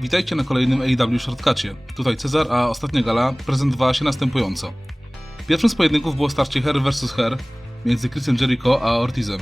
Witajcie na kolejnym AEW Shortcucie. Tutaj Cezar, a ostatnia gala prezentowała się następująco. Pierwszym z pojedynków było starcie Hair vs Hair między Chrisem Jericho a Ortizem.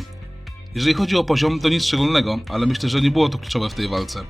Jeżeli chodzi o poziom, to nic szczególnego, ale myślę, że nie było to kluczowe w tej walce.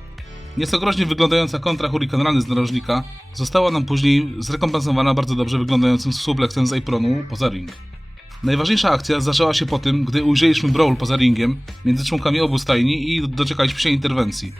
Nieco groźnie wyglądająca kontra Hurricane Rany z narożnika została nam później zrekompensowana bardzo dobrze wyglądającym suplexem z apronu poza ring. Najważniejsza akcja zaczęła się po tym, gdy ujrzeliśmy brawl poza ringiem między członkami obu stajni i doczekaliśmy się interwencji.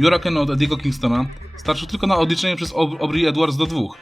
Hurricane od Ediego Kingstona starczył tylko na odliczenie przez Aubrey Edwards do dwóch.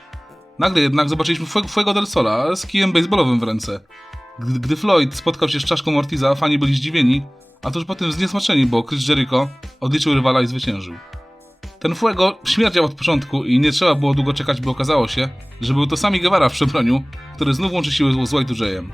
Nagle jednak zobaczyliśmy Fue- Fuego del Sola z kijem baseballowym w ręce. Gdy, Floyd spotkał się z czaszką Ortiza, fani byli zdziwieni, a tuż potem zniesmaczeni, bo Chris Jericho odliczył rywala i zwyciężył. Ten Fuego śmierdział od początku i nie trzeba było długo czekać, by okazało się, że był to Sami Guevara w przebraniu, który znów łączy siły z Y2J-em.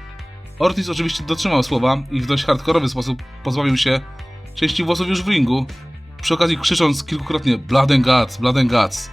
Ortiz oczywiście dotrzymał słowa i w dość hardkorowy sposób pozbawił się części włosów już w ringu, przy okazji krzycząc kilkukrotnie Blood and Guts, Blood Guts.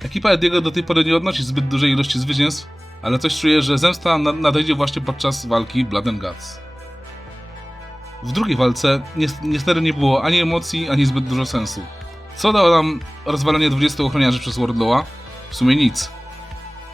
Ekipa Ediego do tej pory nie odnosi zbyt dużej ilości zwycięstw, ale coś czuję, że zemsta na- nadejdzie właśnie podczas walki Blood and Guts. W drugiej walce nies- niestety nie było ani emocji, ani zbyt dużo sensu. Co dało nam rozwalenie 20 ochroniarzy przez Wardlowa? W sumie nic.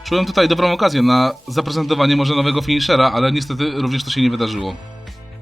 Czułem tutaj dobrą okazję na zaprezentowanie może nowego finishera, ale niestety również to się nie wydarzyło.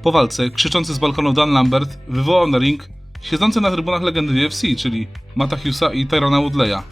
Po walce, krzyczący z balkonu Dan Lambert wywołał na ring siedzący na trybunach legendy UFC, czyli Mata Hughesa i Tyrona Woodleya.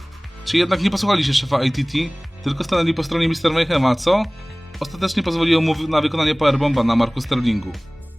Czy jednak nie posłuchali się szefa ATT, tylko stanęli po stronie Mr. Mayhema, co ostatecznie pozwoliło mu na wykonanie powerbomba na Marku Sterlingu.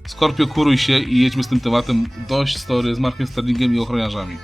Skorpio, kuruj się i jedźmy z tym tematem. Dość story z Markiem Sterlingiem i ochroniarzami.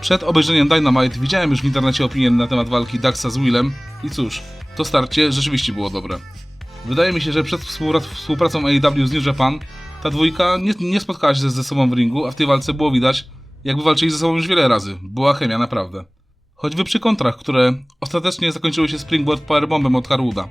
Przed obejrzeniem Dynamite widziałem już w internecie opinie na temat walki Daxa z Willem i cóż, to starcie rzeczywiście było dobre. Wydaje mi się, że przed współprac- współpracą AEW z New Japan ta dwójka nie, nie spotkała się ze sobą w ringu, a w tej walce było widać, jakby walczyli ze sobą już wiele razy. Była chemia, naprawdę. Choćby przy kontrach, które ostatecznie zakończyły się Springboard Powerbombem od Harwooda.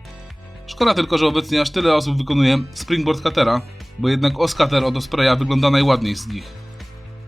Szkoda tylko, że obecnie aż tyle osób wykonuje Springboard Cuttera, bo jednak Oscutter od Ospreya wygląda najładniej z nich.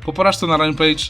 Po porażce na Rampage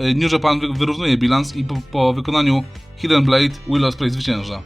y, New Japan wy- wyrównuje bilans i po, po wykonaniu Hidden Blade Will Ospreay zwycięża.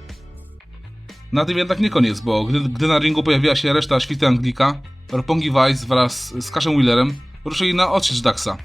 Na tym jednak nie koniec, bo gdy, gdy na ringu pojawiła się reszta świty Anglika, Roppongi Vice wraz z Cashem Wheelerem ruszyli na odsiecz Daxa.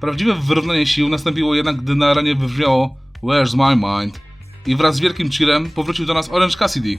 Prawdziwe wyrównanie sił nastąpiło jednak, gdy na arenie wybrzmiało Where's my mind? I wraz z wielkim cheerem powrócił do nas Orange Cassidy.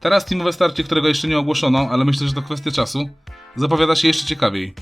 Teraz teamowe starcie, którego jeszcze nie ogłoszono, ale myślę, że to kwestia czasu, zapowiada się jeszcze ciekawiej.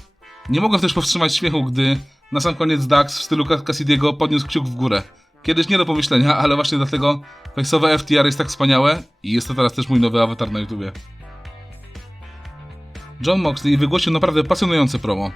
Nie mogłem też powstrzymać śmiechu, gdy na sam koniec Dax w stylu Cassidy'ego podniósł kciuk w górę. Kiedyś nie do pomyślenia, ale właśnie dlatego face'owe FTR jest tak wspaniałe i jest to teraz też mój nowy awatar na YouTubie. John Moxley wygłosił naprawdę pasjonujące promo.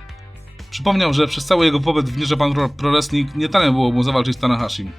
Przypomniał, że przez cały jego pobyt w New Japan Pro- Wrestling nie tanie było mu zawalczyć z Tanahashim.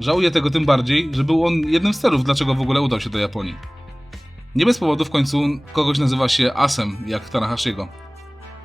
Żałuję tego tym bardziej, że był on jednym z celów, dlaczego w ogóle udał się do Japonii. Nie bez powodu w końcu kogoś nazywa się Asem, jak Tanahashiego.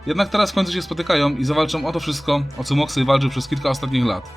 Jednak teraz w końcu się spotykają i zawalczą o to wszystko, o co Moxley walczył przez kilka ostatnich lat.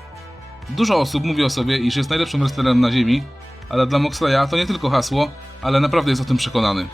Dużo osób mówi o sobie, iż jest najlepszym wrestlerem na ziemi, ale dla Moxleya to nie tylko hasło, ale naprawdę jest o tym przekonany.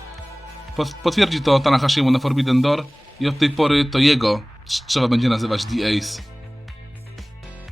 Pot- Potwierdzi to Tanahashiemu na Forbidden Door i od tej pory to jego trz- trzeba będzie nazywać The Ace.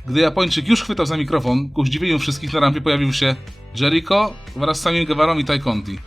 Gdy Japończyk już chwytał za mikrofon, ku zdziwieniu wszystkich na rampie pojawił się Jericho wraz z samym Guevarą i Tai Conti.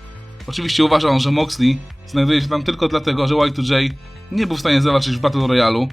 Oczywiście uważa on, że Moxley znajduje się tam tylko dlatego, że Y2J nie był w stanie zawalczyć w Battle Royale,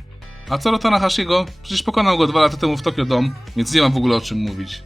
a co do Tanahashiego, przecież pokonał go dwa lata temu w Tokyo Dome, więc nie mam w ogóle o czym mówić.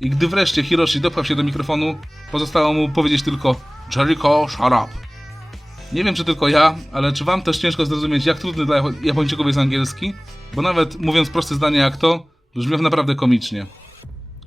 I gdy wreszcie Hiroshi dopchał się do mikrofonu, pozostało mu powiedzieć tylko Jericho, shut up. Nie wiem, czy tylko ja, ale czy wam też ciężko zrozumieć, jak trudny dla Japo- Japończyków jest angielski? Bo nawet mówiąc proste zdanie jak to, brzmiał naprawdę komicznie.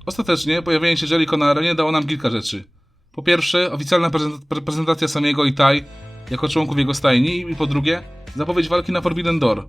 Ostatecznie pojawienie się Jericho na arenie dało nam kilka rzeczy. Po pierwsze, oficjalna prezent- pre- prezentacja samego i Tai jako członków jego stajni i po drugie, zapowiedź walki na Forbidden Door.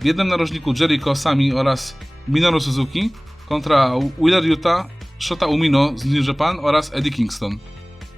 W jednym narożniku Jericho, Sami oraz Minoru Suzuki kontra Wheeler Yuta, Shota Umino z New Japan oraz Eddie Kingston.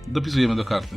Dopisujemy do karty.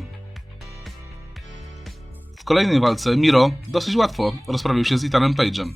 W kolejnej walce Miro dosyć łatwo rozprawił się z Ethanem Page'em.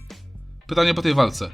Pytanie po tej walce.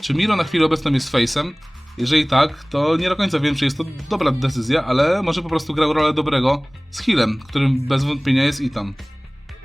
Czy Miro na chwilę obecną jest face'em? Jeżeli tak, to nie do końca wiem, czy jest to dobra decyzja, ale może po prostu grał rolę dobrego z healem, którym bez wątpienia jest Ethan.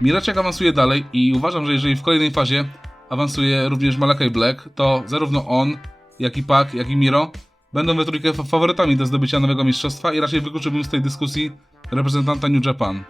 Miraczek awansuje dalej i uważam, że jeżeli w kolejnej fazie awansuje również Malakai Black, to zarówno on, jak i Pac, jak i Miro będą we trójkę fa- faworytami do zdobycia nowego mistrzostwa i raczej wykluczyłbym z tej dyskusji reprezentanta New Japan.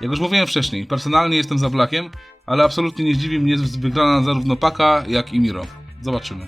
Jak już mówiłem wcześniej, personalnie jestem za Blackiem, ale absolutnie nie zdziwi mnie wygrana zarówno Paka, jak i Miro. Zobaczymy.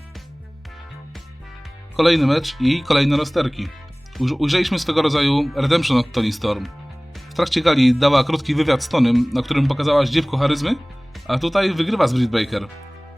kolejny mecz i kolejne rozterki. Ujrzeliśmy swego rodzaju redemption od Tony Storm. W trakcie gali dała krótki wywiad z Tonym, na którym pokazałaś dziewko charyzmy, a tutaj wygrywa z Britt Baker.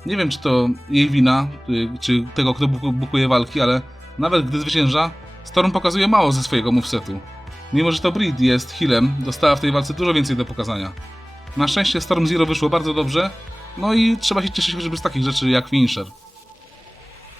Nie wiem, czy to jej wina, y, czy tego, kto buku- bukuje walki, ale nawet gdy zwycięża, Storm pokazuje mało ze swojego movesetu. Mimo, że to Britt jest healem, dostała w tej walce dużo więcej do pokazania. Na szczęście Storm Zero wyszło bardzo dobrze, no i trzeba się cieszyć chociażby z takich rzeczy jak finisher.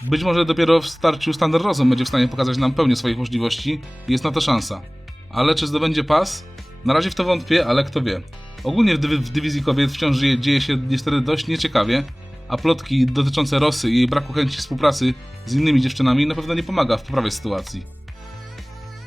Być może dopiero w starciu Standard Rozum będzie w stanie pokazać nam pełnię swoich możliwości jest na to szansa. Ale czy zdobędzie pas? Na razie w to wątpię, ale kto wie. Ogólnie w, dywi- w dywizji kobiet wciąż dzieje się niestety dość nieciekawie, a plotki dotyczące Rosy i jej braku chęci współpracy z innymi dziewczynami na pewno nie pomaga w poprawie sytuacji.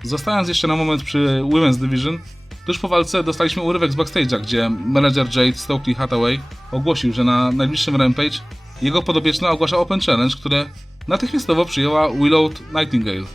Zostając jeszcze na moment przy Women's Division, tuż po walce dostaliśmy urywek z backstage'a, gdzie menedżer Jade Stokely Hathaway ogłosił, że na najbliższym Rampage jego podobieczna ogłasza Open Challenge, które natychmiastowo przyjęła Willow Nightingale.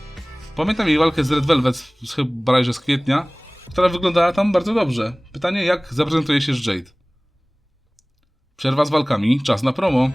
Pamiętam jej walkę z Red Velvet z chyba z kwietnia, która wyglądała tam bardzo dobrze. Pytanie, jak zaprezentuje się z Jade? Przerwa z walkami, czas na promo.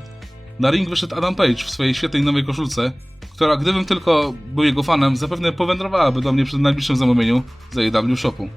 Na ring wyszedł Adam Page w swojej świetnej nowej koszulce, która gdybym tylko był jego fanem, zapewne powędrowałaby do mnie przy najbliższym zamówieniu z AEW Shopu.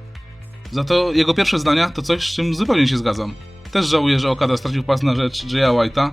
Za to jego pierwsze zdania to coś, z czym zupełnie się zgadzam. Też żałuję, że Okada stracił pas na rzecz Jaya White'a.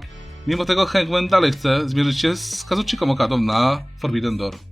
Mimo tego Hangman dalej chce zmierzyć się z Kazuchiką Okadą na Forbidden Door.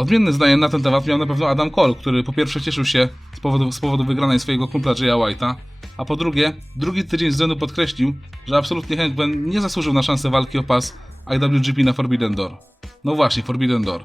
Odmienne zdanie na ten temat miał na pewno Adam Cole, który po pierwsze cieszył się z powodu, z powodu wygranej swojego kumpla Jaya White'a, a po drugie, drugi tydzień z rzędu podkreślił, że absolutnie Hangman nie zasłużył na szansę walki o pas IWGP na Forbidden Door. No właśnie, Forbidden Door.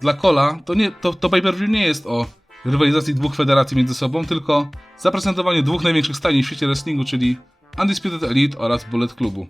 Dla Cola to, to, to pay-per-view nie jest o rywalizacji dwóch federacji między sobą, tylko zaprezentowaniu dwóch największych stajni w świecie wrestlingu, czyli Undisputed Elite oraz Bullet Clubu.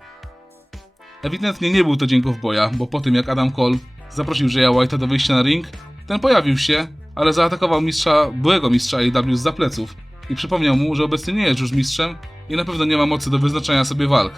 Ewidentnie nie był to dzień boja, bo po tym jak Adam Cole zaprosił Jaya White'a do wyjścia na ring, ten pojawił się, ale zaatakował mistrza, byłego mistrza AEW z zapleców i przypomniał mu, że obecnie nie jest już mistrzem i na pewno nie ma mocy do wyznaczania sobie walk.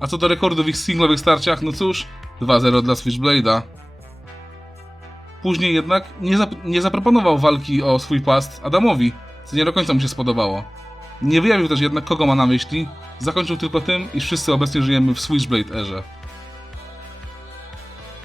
A co do rekordu w ich singlowych starciach, no cóż, 2-0 dla Switchblade'a. Później jednak nie, zap- nie zaproponował walki o swój past Adamowi, co nie do końca mu się spodobało. Nie wyjawił też jednak kogo ma na myśli, zakończył tylko tym, iż wszyscy obecnie żyjemy w Switchblade erze.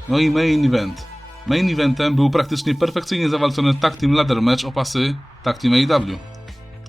No i main event. Main eventem był praktycznie perfekcyjnie zawalczony Tag Team Ladder Match o pasy Tag Team AEW.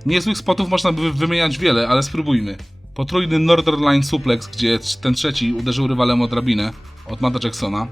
Niezłych spotów można by wymieniać wiele, ale spróbujmy. Potrójny Northern Line Suplex, gdzie ten trzeci uderzył rywalem o drabinę od Matta Jacksona.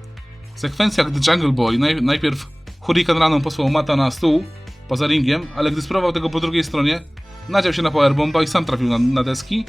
Sekwencja, gdy Jungle Boy naj, najpierw Hurricane Raną posłał Mata na stół poza ringiem, ale gdy spróbował tego po drugiej stronie, nadział się na powerbomba i sam trafił na, na deski.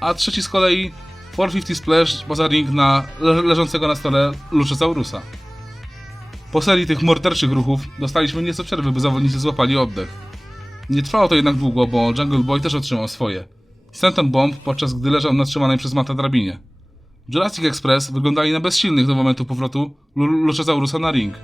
A trzeci z kolei 450 Splash poza ring na le, leżącego na stole Luchasaurusa. Po serii tych morderczych ruchów dostaliśmy nieco przerwy, by zawodnicy złapali oddech. Nie trwało to jednak długo, bo Jungle Boy też otrzymał swoje. Senton Bomb, podczas gdy leżał na trzymanej przez Mata drabinie. Jurassic Express wyglądali na bezsilnych do momentu powrotu Lu- Luchasaurusa na ring.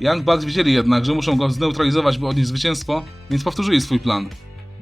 Young Bucks wiedzieli jednak, że muszą go zneutralizować, by odnieść zwycięstwo, więc powtórzyli swój plan.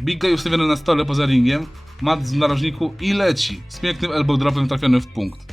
Big Guy ustawiony na stole poza ringiem, Matt w narożniku i leci, z pięknym elbow dropem trafionym w punkt.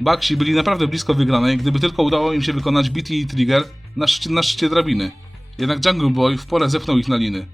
Bucksi byli naprawdę blisko wygranej, gdyby tylko udało im się wykonać BT Trigger na szczycie, na szczycie drabiny. Jednak Jungle Boy w porę zepchnął ich na liny.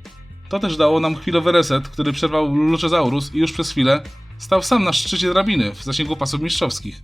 To też dało nam chwilowy reset, który przerwał Luchasaurus i już przez chwilę stał sam na szczycie drabiny w zasięgu pasów mistrzowskich.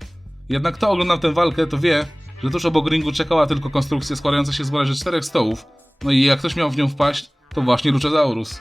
Jednak kto oglądał tę walkę, to wie, że tuż obok ringu czekała tylko konstrukcja składająca się z bodajże czterech stołów, no i jak ktoś miał w nią wpaść, to właśnie Luchasaurus.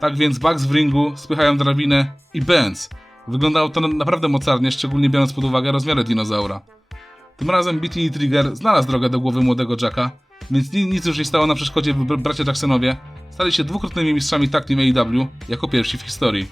Tak więc Bugs w ringu spychają drabinę i Benz. Wyglądało to naprawdę mocarnie, szczególnie biorąc pod uwagę rozmiary dinozaura. Tym razem BT Trigger znalazł drogę do głowy młodego Jacka, więc ni- nic już nie stało na przeszkodzie, by br- bracia Jacksonowie stali się dwukrotnymi mistrzami tag team AEW jako pierwsi w historii.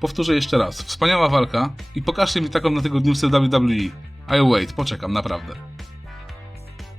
Powtórzę jeszcze raz. Wspaniała walka i pokażcie mi taką na tygodniówce WWE. I wait, poczekam, naprawdę.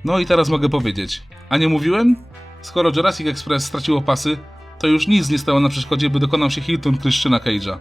No i teraz mogę powiedzieć. A nie mówiłem? Skoro Jurassic Express straciło pasy, to już nic nie stało na przeszkodzie, by dokonał się Hilton Christiana Cage'a.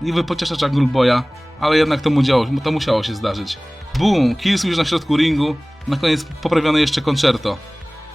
Niby pociesza Jungle Boya, ale jednak to, mu działo, to musiało się zdarzyć. Boom! Killswitch na środku ringu, na koniec poprawione jeszcze concerto.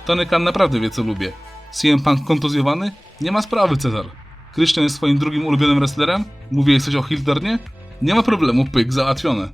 Tony Khan naprawdę wie co lubię. CM Punk kontuzjowany? Nie ma sprawy, Cezar. Christian jest swoim drugim ulubionym wrestlerem? Mówiłeś coś o Hildernie? Nie ma problemu, pyk, załatwione.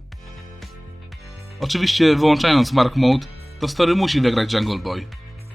Oczywiście wyłączając Mark Mode, to story musi wygrać Jungle Boy.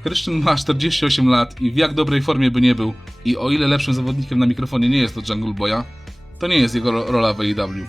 Christian ma 48 lat i w jak dobrej formie by nie był, i o ile lepszym zawodnikiem na mikrofonie nie jest to Jungle Boya, to nie jest jego ro- rola w AEW.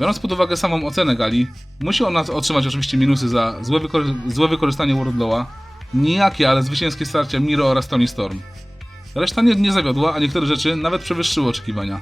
Biorąc pod uwagę samą ocenę gali, musi ona otrzymać oczywiście minusy za złe, złe wykorzystanie Wardlowa, nijakie, ale zwycięskie starcia Miro oraz Tony Storm. Reszta nie, nie zawiodła, a niektóre rzeczy nawet przewyższyły oczekiwania.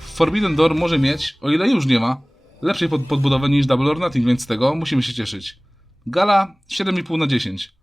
Forbidden Door może mieć, o ile już nie ma, lepszej pod, podbudowę niż Double or Nothing, więc z tego musimy się cieszyć. Gala 7,5 na 10.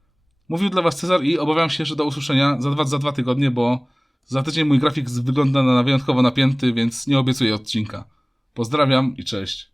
Mówił dla Was Cezar i obawiam się, że do usłyszenia za dwa, za dwa tygodnie, bo za tydzień mój grafik wygląda na wyjątkowo napięty, więc nie obiecuję odcinka. Pozdrawiam i cześć.